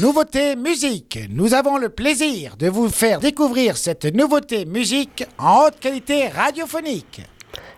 Nouveauté musique. Nous avons le plaisir de vous faire découvrir cette nouveauté musique en haute qualité radiophonique.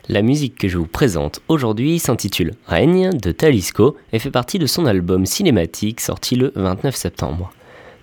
La musique que je vous présente aujourd'hui s'intitule Règne de Talisco et fait partie de son album cinématique sorti le 29 septembre.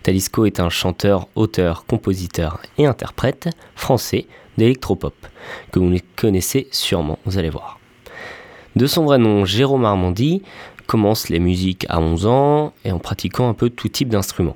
Talisco est un chanteur, auteur, compositeur et interprète français d'électropop que vous connaissez sûrement, vous allez voir. De son vrai nom Jérôme Armandi, commence les musiques à 11 ans et en pratiquant un peu tout type d'instruments.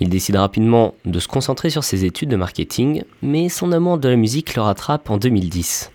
Il décide rapidement de se concentrer sur ses études de marketing, mais son amour de la musique le rattrape en 2010.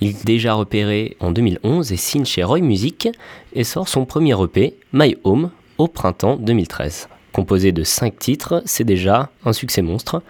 Il est déjà repéré en 2011 et signe chez Roy Music et sort son premier EP, My Home, au printemps 2013. Composé de 5 titres, c'est déjà un succès monstre,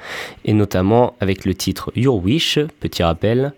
et notamment avec le titre Your Wish, petit rappel,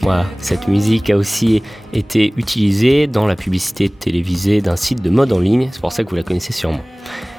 Voilà, cette musique a aussi été utilisée dans la publicité télévisée d'un site de mode en ligne, c'est pour ça que vous la connaissez sûrement.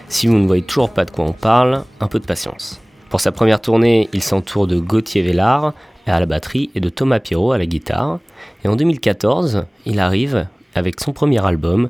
Si vous ne voyez toujours pas de quoi on parle, un peu de patience. Pour sa première tournée, il s'entoure de Gauthier Vellard à la batterie et de Thomas Pirot à la guitare. Et en 2014, il arrive avec son premier album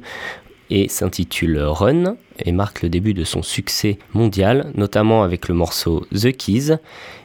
et s'intitule Run et marque le début de son succès mondial, notamment avec le morceau The Keys.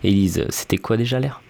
Elise, c'était quoi déjà l'air?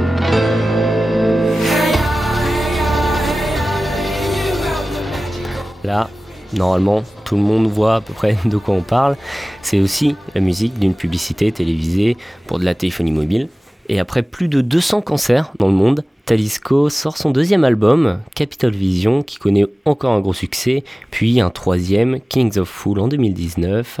Là, normalement, tout le monde voit à peu près de quoi on parle. C'est aussi la musique d'une publicité télévisée pour de la téléphonie mobile. Et après plus de 200 concerts dans le monde, Talisco sort son deuxième album, Capital Vision, qui connaît encore un gros succès, puis un troisième, Kings of Fool, en 2019,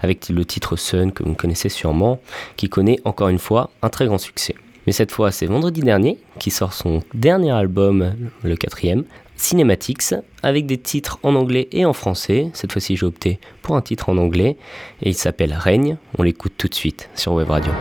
avec le titre Sun, que vous connaissez sûrement, qui connaît encore une fois un très grand succès. Mais cette fois, c'est vendredi dernier qui sort son dernier album, le quatrième, Cinematics, avec des titres en anglais et en français. Cette fois-ci, j'ai opté pour un titre en anglais et il s'appelle Règne. On l'écoute tout de suite sur Web Radio.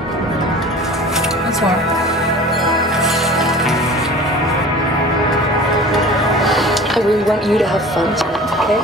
Bonsoir. I really want you to have fun tonight, okay?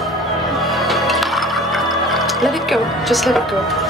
Let it go. Just let it go.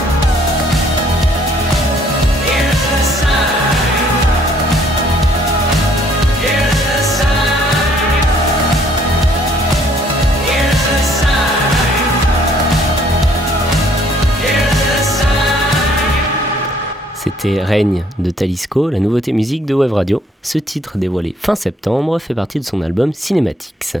C'était Règne de Talisco, la nouveauté musique de Wave Radio. Ce titre dévoilé fin septembre fait partie de son album Cinematics. Vous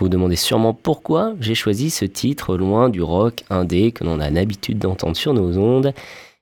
vous demandez sûrement pourquoi j'ai choisi ce titre loin du rock indé que l'on a l'habitude d'entendre sur nos ondes.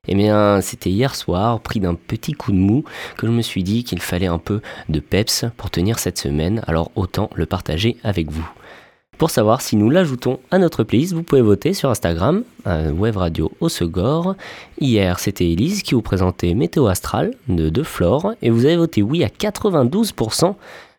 Eh bien, c'était hier soir, pris d'un petit coup de mou, que je me suis dit qu'il fallait un peu de peps pour tenir cette semaine, alors autant le partager avec vous. Pour savoir si nous l'ajoutons à notre playlist, vous pouvez voter sur Instagram, euh, Web Radio Osegor. Hier, c'était Elise qui vous présentait Météo Astral de De Flore et vous avez voté oui à 92%.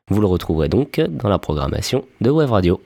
Vous le retrouverez donc dans la programmation de Web Radio.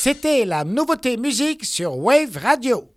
C'était la nouveauté musique sur Wave Radio.